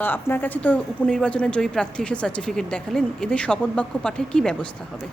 আপনার কাছে তো উপনির্বাচনের জয়ী প্রার্থী এসে সার্টিফিকেট দেখালেন, এদের শপথ বাক্য পাঠের কি ব্যবস্থা হবে?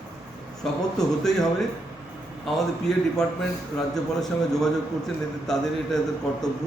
শপথ তো হতেই হবে। আমাদের পিএ ডিপার্টমেন্ট রাজ্যপালের সঙ্গে যোগাযোগ করছেন, এদের তাদের এটা এদের কর্তব্য।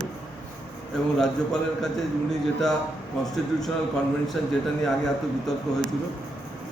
এবং রাজ্যপালের কাছে উনি যেটা কনস্টিটিউশনাল কনভেনশন যেটা নিয়ে আগে এত বিতর্ক হয়েছিল,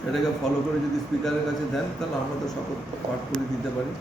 সেটাকে ফলো করে যদি স্পিকারের কাছে দেন, তাহলে আমরা তো শপথ পাঠ করে দিতে পারি।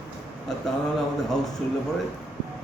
আর তা নাহলে আমাদের হাউস চললে পরে।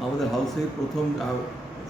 আমাদের হাউসেই প্রথম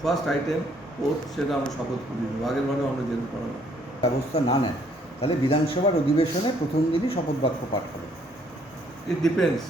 ফার্স্ট আইটেম ওথ সেটা আমরা শপথ করে আগের বারেও আমরা যেটা করালাম ব্যবস্থা না নেন তাহলে বিধানসভার অধিবেশনে প্রথম দিনই শপথ বাক্য পাঠ হবে ইট ডিপেন্ডস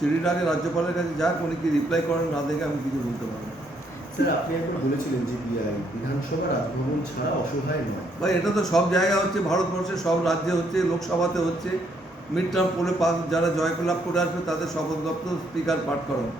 চিঠির আগে রাজ্যপালের কাছে যাক উনি কি রিপ্লাই করেন না দেখে আমি কিছু বলতে পারব। স্যার আপনি একবার বলেছিলেন যে বি- বিধানসভা রাজভবন ছাড়া অসহায় নয়। ভাই এটা তো সব জায়গায় হচ্ছে ভারতবর্ষের সব রাজ্যে হচ্ছে লোকসভাতে হচ্ছে। মিড টার্ম পরে পাস যারা জয়লাভ করে আসবে তাদের শপথ দপ্তর স্পিকার পাঠ করেন।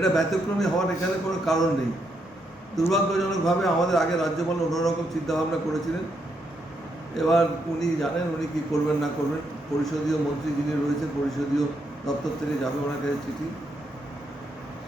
এটা ব্যতিক্রমী হওয়ার এখানে কোনো কারণ নেই। দুর্ভাগ্যজনকভাবে আমাদের আগে রাজ্যপাল অন্যরকম চিন্তাভাবনা করেছিলেন। এবার উনি জানেন উনি কি করবেন না করবেন। পরিষদীয় মন্ত্রী যিনি রয়েছেন পরিষদীয় দপ্তর থেকে যাবে ওনার কাছে চিঠি।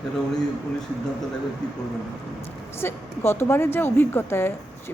সেটা উনি উনি সিদ্ধান্ত নেবেন কী করবেন না গতবারের যে অভিজ্ঞতা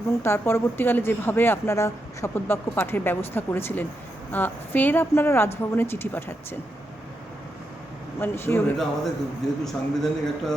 এবং তার পরবর্তীকালে যেভাবে আপনারা শপথ বাক্য পাঠের ব্যবস্থা করেছিলেন ফের আপনারা রাজভবনে চিঠি পাঠাচ্ছেন। মানে এটা আমাদের যেহেতু সাংবিধানিক একটা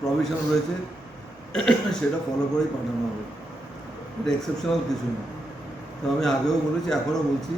প্রভিশন রয়েছে, সেটা ফলো করেই পাঠানো হবে। এটা এক্সেপশনাল কিছু না। তো আমি আগেও বলেছি, এখনও বলছি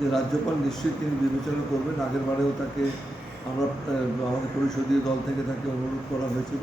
যে রাজ্যপাল নিশ্চয়ই তিনি বিবেচনা করবেন। আগের বারেও তাকে আমরা আমাদের পরিষদীয় দল থেকে তাকে অনুরোধ করা হয়েছিল।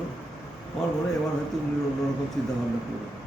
আমার মনে হয় এবার হয়তো উনি অন্যরকম চিন্তাভাবনা করবেন।